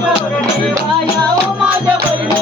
गौरणी माया ओ माझ्या बहिणी